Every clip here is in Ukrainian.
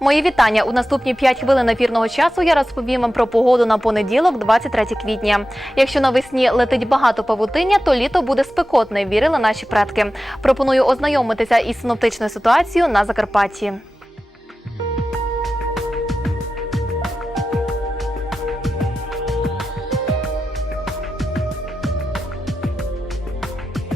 Мої вітання. У наступні 5 хвилин ефірного часу я розповім вам про погоду на понеділок, 23 квітня. Якщо навесні летить багато павутиння, то літо буде спекотне, вірили наші предки. Пропоную ознайомитися із синоптичною ситуацією на Закарпатті. –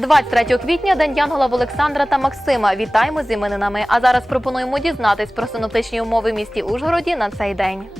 23 квітня день Янгола Олександра та Максима. Вітаємо з іменинами. А зараз пропонуємо дізнатись про синоптичні умови в місті Ужгороді на цей день. –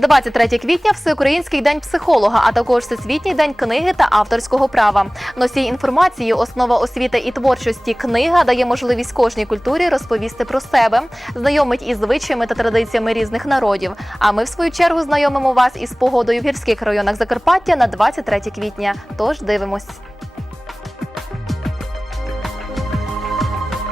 23 квітня Всеукраїнський день психолога, а також Всесвітній день книги та авторського права. Носій інформації, основа освіти і творчості. Книга дає можливість кожній культурі розповісти про себе, знайомить із звичаями та традиціями різних народів. А ми, в свою чергу, знайомимо вас із погодою в гірських районах Закарпаття на 23 квітня. Тож дивимось.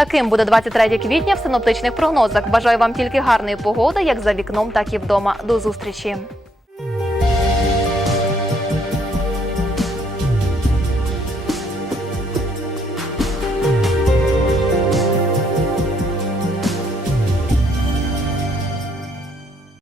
Таким буде 23 квітня в синоптичних прогнозах. Бажаю вам тільки гарної погоди, як за вікном, так і вдома. До зустрічі.